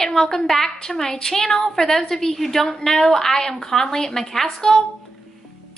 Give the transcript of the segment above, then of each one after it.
and welcome back to my channel. For those of you who don't know, I am Connelly McCaskill.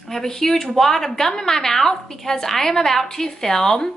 I have a huge wad of gum in my mouth because I am about to film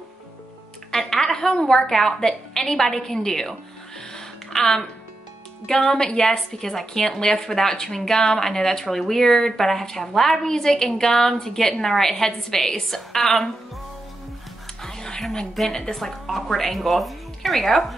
an at-home workout that anybody can do. Um, gum, yes, because I can't lift without chewing gum. I know that's really weird, but I have to have loud music and gum to get in the right headspace. Um, I'm like bent at this like awkward angle. Here we go.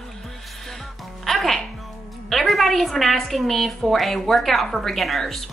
Everybody has been asking me for a workout for beginners.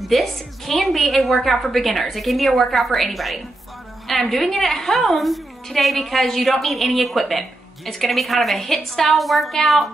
This can be a workout for beginners. It can be a workout for anybody. And I'm doing it at home today because you don't need any equipment. It's gonna be kind of a HIIT style workout.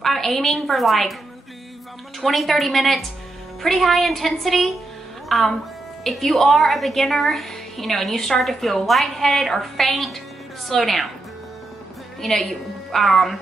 I'm aiming for like 20, 30 minutes, pretty high intensity. Um, if you are a beginner, you know, and you start to feel lightheaded or faint, slow down. You know, you, um,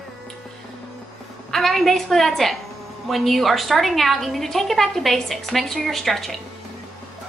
I mean, basically that's it. When you are starting out, you need to take it back to basics. Make sure you're stretching.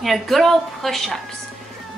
You know, good old push-ups,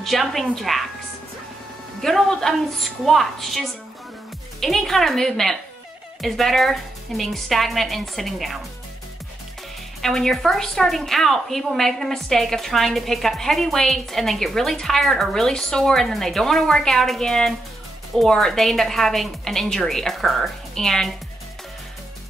jumping jacks, good old, I mean, squats, just any kind of movement is better than being stagnant and sitting down. And when you're first starting out, people make the mistake of trying to pick up heavy weights and then get really tired or really sore and then they don't wanna work out again or they end up having an injury occur. And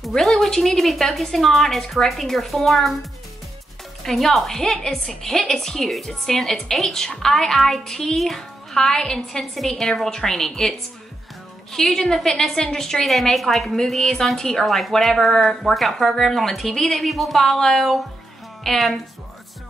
really what you need to be focusing on is correcting your form. And y'all, HIT is HIIT is huge. It stands it's H-I-I-T, high intensity interval training. It's huge in the fitness industry. They make like movies on T or like whatever workout programs on the TV that people follow. And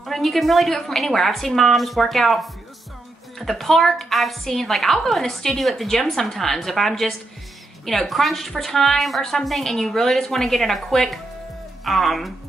I mean, you can really do it from anywhere. I've seen moms work out at the park. I've seen, like I'll go in the studio at the gym sometimes if I'm just, you know, crunched for time or something and you really just want to get in a quick, um,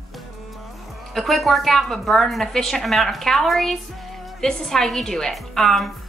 a quick workout but burn an efficient amount of calories. This is how you do it. Um,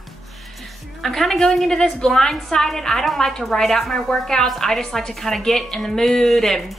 I'm kind of going into this blindsided. I don't like to write out my workouts. I just like to kind of get in the mood and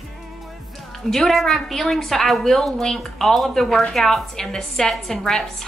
do whatever I'm feeling. So I will link all of the workouts and the sets and reps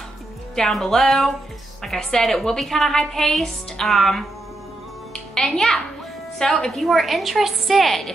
down below. Like I said, it will be kind of high paced. Um, and yeah, so if you are interested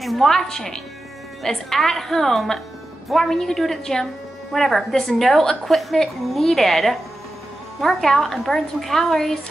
in watching this at home, well, I mean, you can do it at the gym, whatever. There's no equipment needed workout and burn some calories.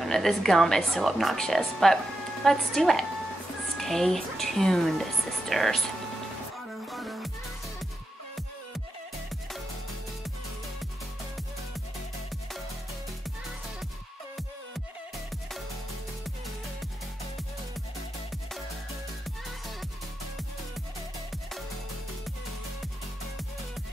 I know this gum is so obnoxious, but let's do it. Stay tuned, sisters.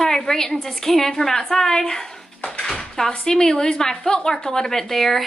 Sorry, Brayton just came in from outside. Y'all see me lose my footwork a little bit there.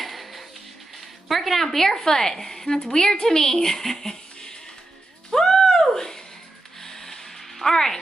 Working out barefoot, and that's weird to me. Woo! All right,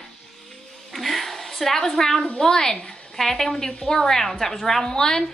so that was round one. Okay, I think I'm gonna do four rounds. That was round one,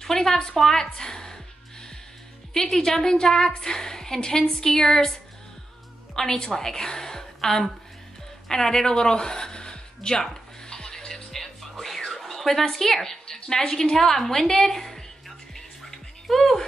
25 squats, 50 jumping jacks, and 10 skiers, on each leg. Um, and I did a little jump with my skier. And as you can tell, I'm winded. Woo.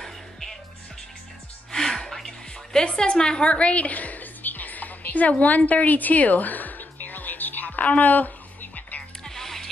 This says my heart rate is at 132. I don't know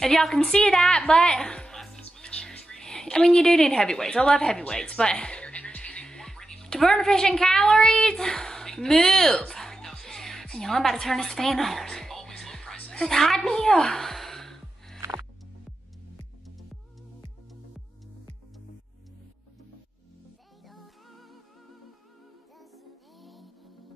if y'all can see that, but I mean, you do need heavy weights. I love heavy weights, but to burn efficient calories, move. And y'all, I'm about to turn this fan on. It's hot in here.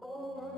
Solid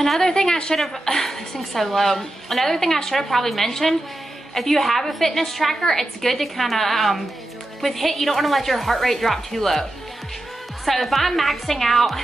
Another thing I should have, this thing's so low. Another thing I should have probably mentioned, if you have a fitness tracker, it's good to kind of, um, with HIIT, you don't want to let your heart rate drop too low. So if I'm maxing out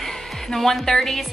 in the 130s,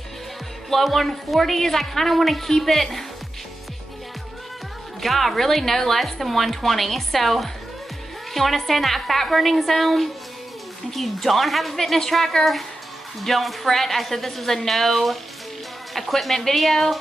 low 140s, I kind of want to keep it, God, really no less than 120. So you want to stay in that fat burning zone. If you don't have a fitness tracker, don't fret. I said this is a no equipment video.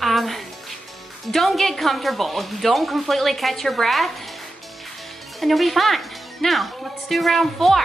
Um, don't get comfortable. Don't completely catch your breath and you'll be fine. Now, let's do round four.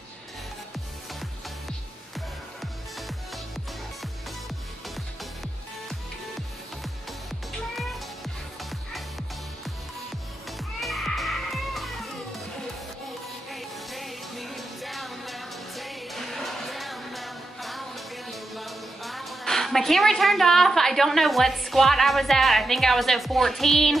My camera turned off. I don't know what squat I was at. I think I was at 14.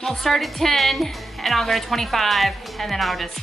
We'll start at 10 and I'll go to 25 and then I'll just,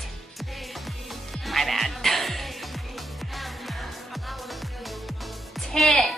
my bad. 10.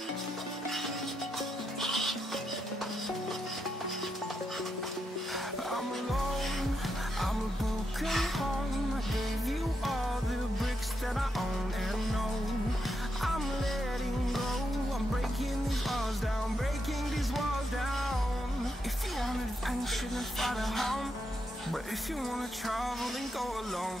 If you wanna travel, then go alone.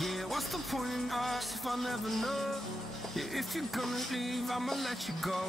Yeah, what's the point in us if I never know? Yeah, if you're gonna leave, I'ma let you go.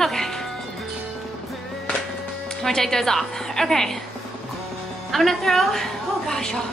Okay. I'm gonna take those off. Okay. I'm gonna throw, oh gosh, y'all.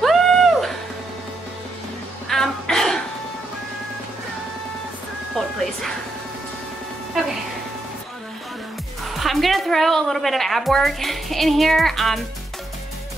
Woo! Um, hold please. Okay. I'm gonna throw a little bit of ab work in here um,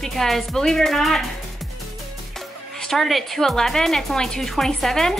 because believe it or not, I started at 211, it's only 227.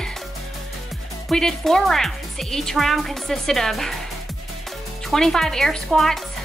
We did four rounds. Each round consisted of 25 air squats,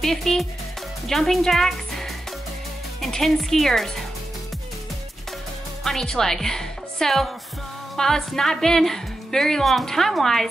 50 jumping jacks, and 10 skiers on each leg. So while it's not been very long time-wise,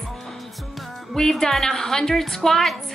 we've done 100 squats,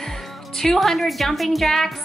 200 jumping jacks,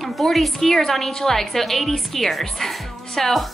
and 40 skiers on each leg, so 80 skiers. So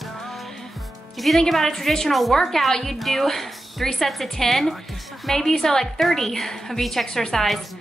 if you think about a traditional workout, you'd do three sets of 10, maybe, so like 30 of each exercise.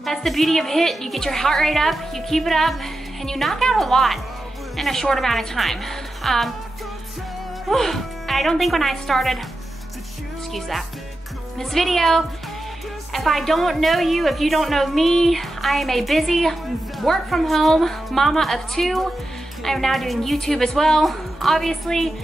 That's the beauty of HIIT. You get your heart rate up, you keep it up, and you knock out a lot in a short amount of time. Um, I don't think when I started, excuse that, this video, if I don't know you, if you don't know me, I am a busy work from home mama of two. I am now doing YouTube as well, obviously.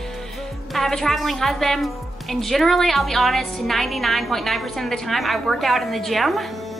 I have a traveling husband, and generally, I'll be honest, 99.9% .9 of the time, I work out in the gym,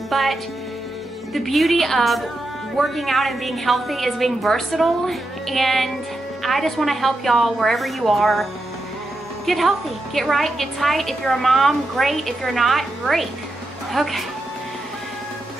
but the beauty of working out and being healthy is being versatile, and I just wanna help y'all wherever you are. Get healthy, get right, get tight. If you're a mom, great. If you're not, great. Okay.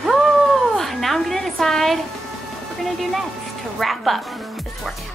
Whew. Now I'm gonna decide what we're gonna do next to wrap up this workout.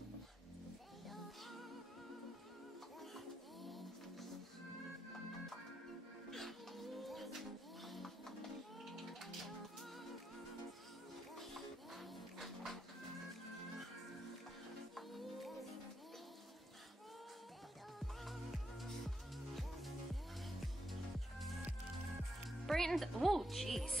Brandon's, oh jeez.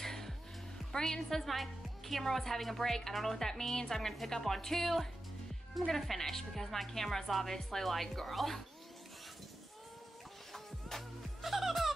Brandon says my camera was having a break. I don't know what that means. I'm gonna pick up on two. I'm gonna finish because my camera is obviously like, girl.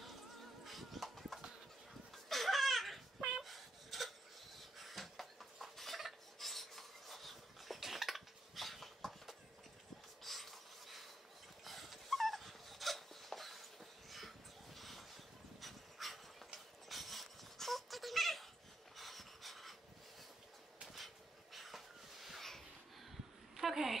Okay.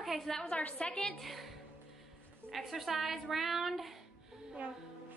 Okay, so that was our second exercise round. Yeah.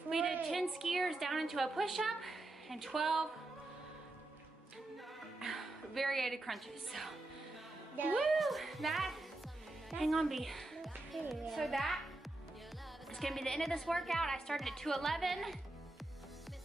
We did 10 skiers down into a push-up and 12 variated crunches. So, woo! That, hang on, B. So that is gonna be the end of this workout. I started at 211.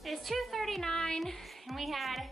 It's 239 and we had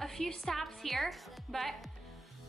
a few stops here, but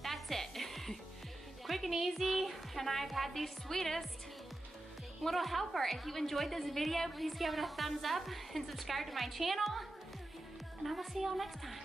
that's it. Quick and easy, and I've had the sweetest little helper. If you enjoyed this video, please give it a thumbs up and subscribe to my channel, and I will see y'all next time.